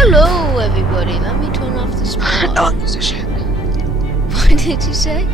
Hello, everybody. Let me turn off the this is shit. What did you say?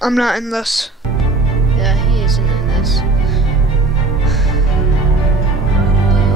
I'm not in this. Yeah, he isn't in this.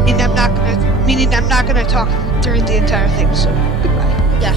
Meaning I'm not gonna. Meaning I'm not gonna talk during the entire thing. So goodbye. Yeah.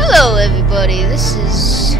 Hello, everybody. This is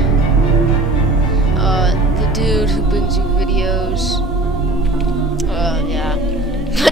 uh the dude who brings you videos.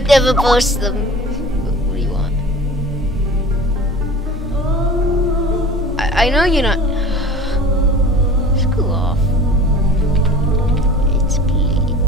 Never posts them. What do you want? I I know you're not. Screw off. It's clean.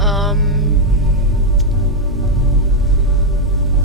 Um.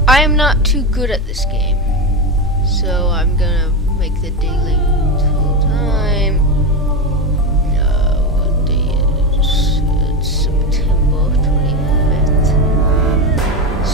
I am not too good at this game, so I'm gonna make the daily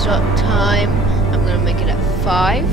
Time, I'm gonna make it at 5.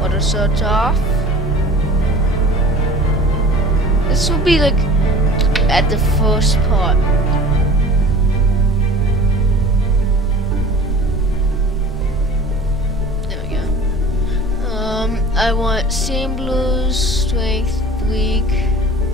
Auto search off. This will be like at the first part. There we go. Um, I want same blues, strength, weak,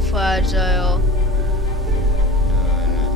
fragile,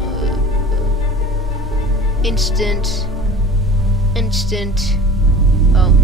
uh, instant, instant. Oh.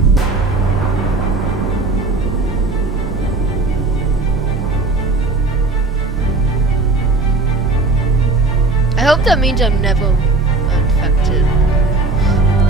I hope that means I'm never infected.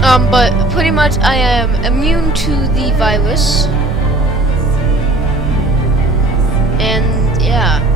Um, but pretty much I am immune to the virus. And yeah.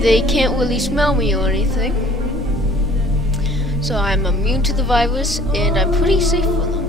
They can't really smell me or anything. So I'm immune to the virus and I'm pretty safe for them.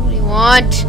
What do you want?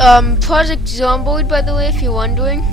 Um, Project Zomboid, by the way, if you're wondering,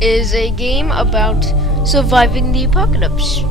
is a game about surviving the apocalypse.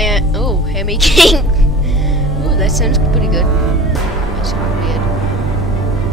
And oh, Hammy King. Ooh, that sounds pretty good. That sounds weird.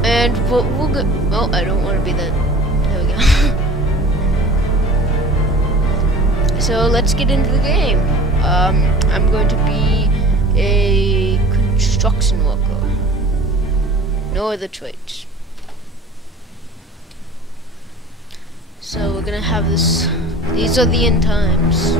And we'll, we'll go. Oh, I don't want to be that. There we go. so let's get into the game. Um, I'm going to be a construction worker. No other traits. So we're gonna have this. These are the end times.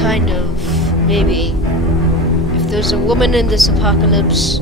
Kind of, maybe. If there's a woman in this apocalypse,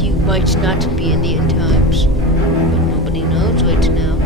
you might not be in the end times. But nobody knows right now.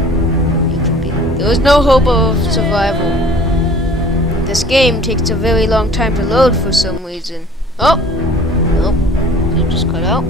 You could be. There's no hope of survival. This game takes a very long time to load for some reason. Oh! Nope. It just cut out.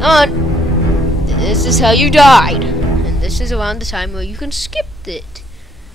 Come On. This is how you died. This is around the time where you can skip it.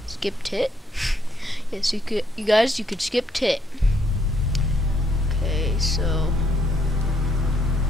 Skip it? yes, you could you guys you could skip it. Okay, so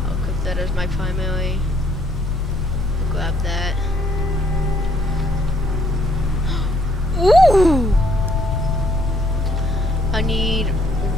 I'll equip that as my primary. I'll grab that. Ooh! I need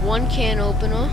one can opener.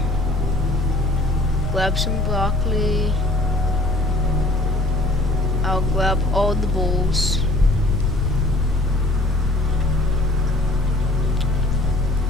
Grab some broccoli. I'll grab all the balls.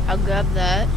I'll grab that.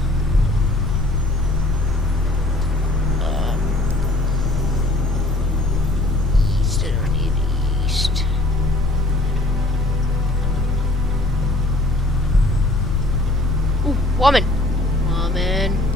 Um, yeast, I don't need yeast. Ooh, woman! Woman.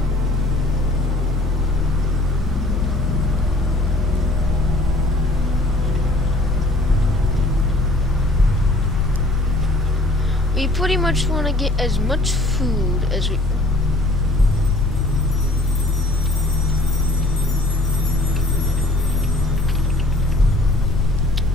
We pretty much want to get as much food as we...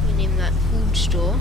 We name that food store.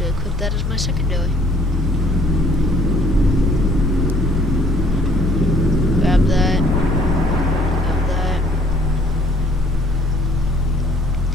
To equip that as my secondary. Grab that. Grab that.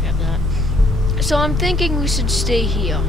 Grab that. So I'm thinking we should stay here.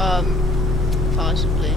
Um, possibly.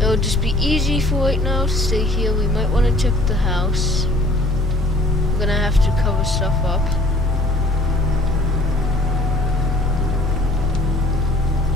It'll just be easy for right now to stay here. We might want to check the house. We're gonna have to cover stuff up.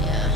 Yeah.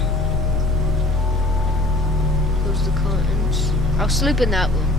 Close the curtains. I'll sleep in that room.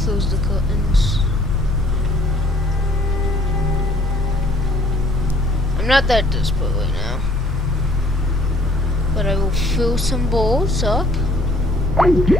Close the curtains. Not that desperate right now. But I will fill some bowls up. And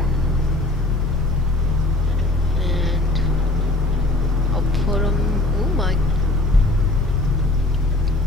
I'll put them, oh my.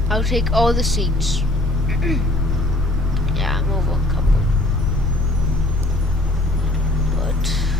I'll take all the seats. yeah, I'm over a couple. But.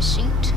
Seat.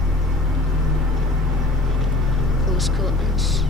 Close curtains.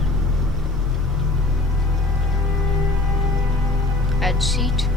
Add seat.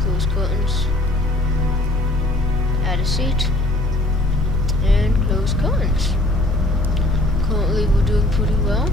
Close curtains. Add a seat. And close curtains. Currently we're doing pretty well.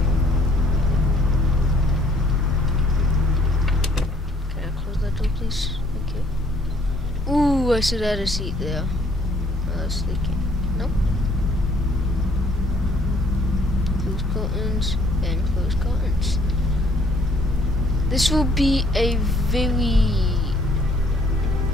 Can I close that door please? Thank you. Ooh, I should add a seat there. Was thinking. Nope. Close curtains and close curtains. This will be a very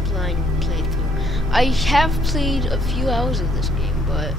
blind playthrough. I have played a few hours of this game, but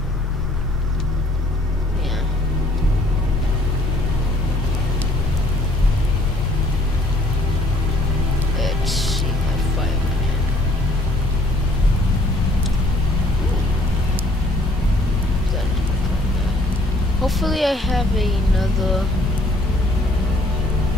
Hopefully I have another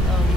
um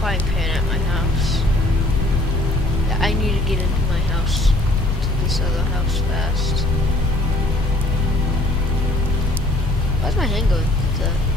frying pan at my house. Yeah, I need to get into my house to this other house fast. Why's my hand going like that?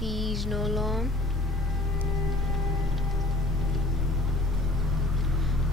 Please, no alarm.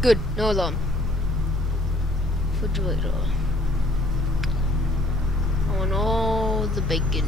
Good, no alarm. Refrigerator. I want all the bacon.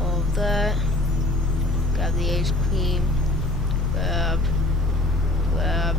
All that. Grab the ice cream. Grab. Grab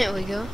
There we go.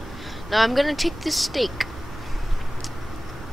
Now I'm gonna take this steak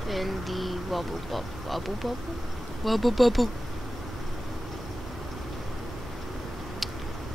and the wobble bubble, wobble bubble, wobble bubble.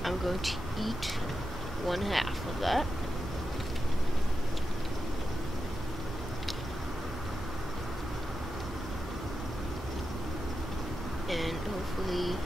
I'm going to eat one half of that. And hopefully,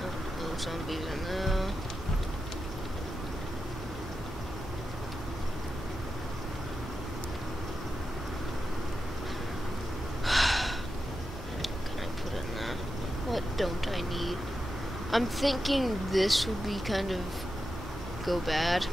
oh, no zombies in there. can I put in there? What don't I need? I'm thinking this would be kind of go bad.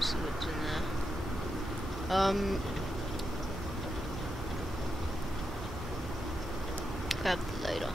see what's in there. Um, grab the lighter.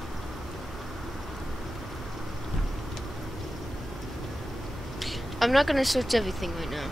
I'm not gonna search everything right now.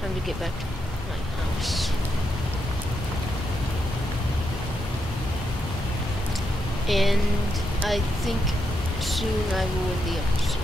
Time to get back to my house. And I think soon I will end the episode.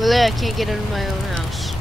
Really, I can't get out of my own house.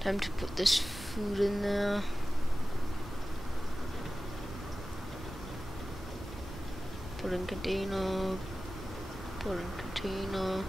Time to put this food in there. Put in container. Put in container.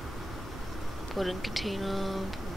Put in container.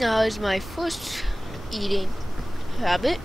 Now is my first eating habit.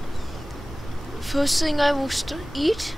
First thing I will eat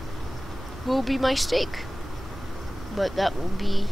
will be my steak. But that will be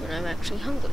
when I'm actually hungry.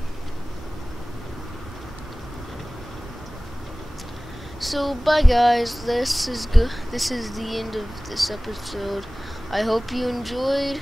So bye guys, this is good this is the end of this episode. I hope you enjoyed.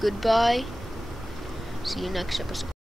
Goodbye. See you next episode.